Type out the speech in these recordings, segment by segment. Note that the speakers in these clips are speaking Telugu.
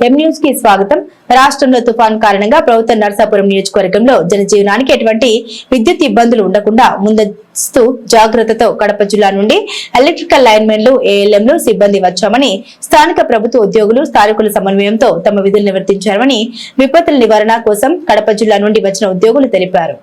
న్యూస్కి స్వాగతం. రాష్ట్రంలో తుఫాన్ కారణంగా ప్రభుత్వ నర్సాపురం నియోజకవర్గంలో జనజీవనానికి ఎటువంటి విద్యుత్ ఇబ్బందులు ఉండకుండా ముందస్తు జాగ్రత్తతో కడప జిల్లా నుండి ఎలక్ట్రికల్ లైన్మెన్లు ఏఎల్ఎంలు సిబ్బంది వచ్చామని స్థానిక ప్రభుత్వ ఉద్యోగులు స్థానికుల సమన్వయంతో తమ విధులు నిర్వర్తించారని విపత్తుల నివారణ కోసం కడప జిల్లా నుండి వచ్చిన ఉద్యోగులు తెలిపారు.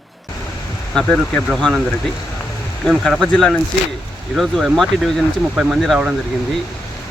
నా పేరు కె. బ్రహ్మానంద రెడ్డి మేము కడప జిల్లా నుంచి ఈరోజు ఎంఆర్టీ డివిజన్ నుంచి ముప్పై మంది రావడం జరిగింది.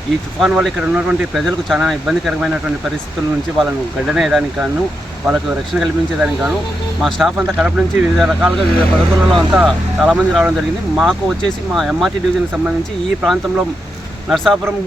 ఈ తుఫాన్ వల్ల ఇక్కడ ఉన్నటువంటి ప్రజలకు చాలా ఇబ్బందికరమైనటువంటి పరిస్థితుల నుంచి వాళ్ళను గడ్డనేయడానికి గాను వాళ్ళకు రక్షణ కల్పించేదానికి గాను మా స్టాఫ్ అంతా కడప నుంచి వివిధ రకాలుగా వివిధ పద్ధతులలో అంతా చాలామంది రావడం జరిగింది. మాకు వచ్చేసి మా ఎంఆర్టీ డివిజన్కి సంబంధించి ఈ ప్రాంతంలో నర్సాపురం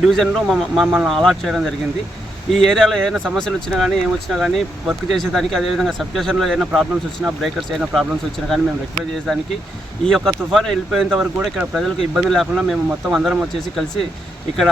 డివిజన్లో మమ్మ- మమ్మల్ని అలాట్ చేయడం జరిగింది. ఈ ఏరియాలో ఏదైనా సమస్యలు వచ్చినా కానీ ఏమొచ్చినా కానీ వర్క్ చేసేదానికి అదేవిధంగా సబ్స్టేషన్లో ఏదైనా ప్రాబ్లమ్స్ వచ్చినా బ్రేకర్స్ ఏదైనా ప్రాబ్లమ్స్ వచ్చినా కానీ మేము రెక్టిఫై చేసేదానికి ఈ యొక్క తుఫాను వెళ్ళిపోయేంత వరకు కూడా ఇక్కడ ప్రజలకు ఇబ్బంది లేకుండా మేము మొత్తం అందరం వచ్చేసి కలిసి ఇక్కడ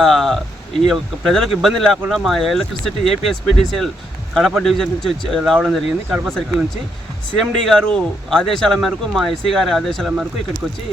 ఈ యొక్క ప్రజలకు ఇబ్బంది లేకుండా మా ఎలక్ట్రిసిటీ ఏపీఎస్పీడీసీఎల్ కడప డివిజన్ నుంచి వచ్చి రావడం జరిగింది. కడప సర్కిల్ నుంచి సిఎండి గారు ఆదేశాల మేరకు మా ఎస్సీ గారి ఆదేశాల మేరకు ఇక్కడికి వచ్చి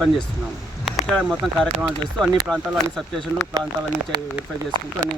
పనిచేస్తున్నాము ఇక్కడ మొత్తం కార్యక్రమాలు చేస్తూ అన్ని ప్రాంతాల్లో అన్ని సబ్స్టేషన్లు ప్రాంతాలన్నీ వెరిఫై చేసుకుంటూ అన్ని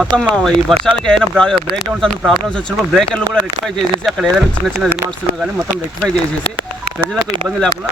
మొత్తం ఈ వర్షాలకి ఏదైనా బ్రేక్ డౌన్స్ అందు ప్రాబ్లమ్స్ వచ్చినప్పుడు బ్రేకర్లు కూడా రెక్టిఫై చేసేసి అక్కడ ఏదైనా చిన్న చిన్న రిమార్క్స్ ఉన్నా కానీ మొత్తం రెక్టిఫై చేసేసి ప్రజలకు ఇబ్బంది లేకుండా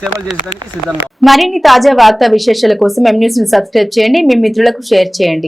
సేవలు చేసేదానికి సిద్ధంగా మరిన్ని తాజా వార్తా విశేషాల కోసం ఎం న్యూస్ని సబ్స్క్రైబ్ చేయండి. మీ మిత్రులకు షేర్ చేయండి.